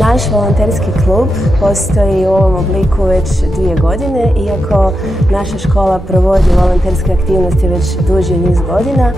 Naš volonterski klub postoji u ovom obliku već dvije godine, iako naša škola provodi volonterske aktivnosti već duži niz godina.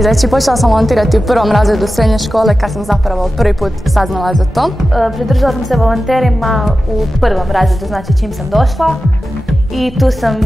Znači, počela sam volontirati u prvom razredu srednje škole kad sam zapravo prvi put saznala za to. E, pridružila sam se volonterima u prvom razredu, znači čim sam došla i tu sam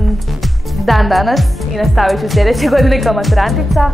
dan danas i nastavit ću sljedeće godine kao maturantica.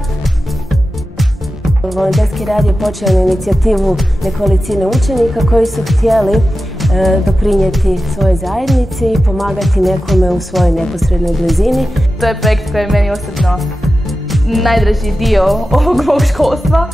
Volonterski rad je počeo na inicijativu nekolicine učenika koji su htjeli e, doprinijeti svojoj zajednici i pomagati nekome u svojoj neposrednoj blizini. To je projekt koji je meni osobno najdraži dio ovog mog školstva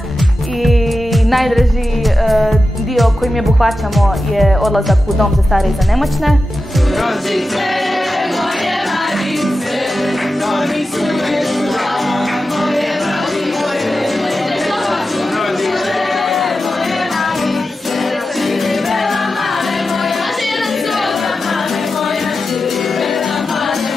i najdraži e, dio koji mi obuhvaćamo je odlazak u dom za stare i za nemoćne.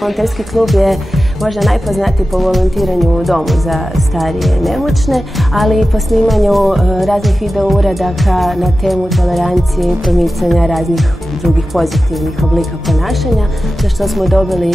Volonterski klub je možda najpoznatiji po volontiranju u domu za starije i nemoćne, ali i po snimanju e, raznih video uradaka na temu tolerancije i promicanja raznih drugih pozitivnih oblika ponašanja, za što smo dobili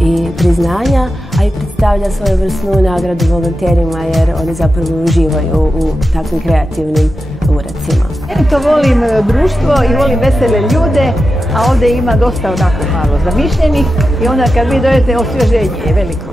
i priznanja, a i predstavlja svoju vrsnu nagradu volonterima jer oni zapravo uživaju u takvim kreativnim uradcima. Ja to volim e, društvo i volim vesele ljude, a ovdje ima dosta onako malo zamišljenih i onda kad vi dojete osvježenje je veliko.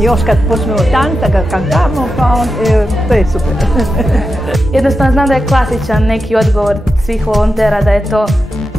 I još kad počnemo tanca, kad kantamo, pa on, e, to je super. Jednostavno znam da je klasičan neki odgovor svih volontera da je to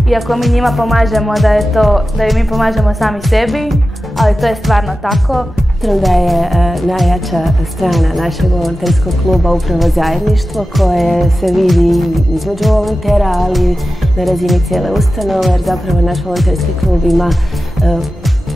iako mi njima pomažemo da je to, da mi pomažemo sami sebi, ali to je stvarno tako. Smatram da je e, najjača strana našeg volonterskog kluba upravo zajedništvo koje se vidi između volontera, ali na razini cijele ustanove, jer zapravo naš volonterski klub ima e,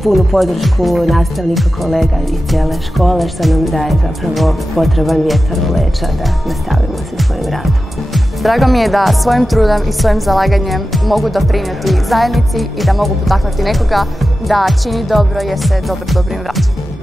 punu podršku nastavnika, kolega i cijele škole, što nam daje zapravo potreban vjetar u da nastavimo se svojim radom. Drago mi je da svojim trudom i svojim zalaganjem mogu doprinijeti zajednici i da mogu potaknuti nekoga da čini dobro jer se dobro dobrim vraća.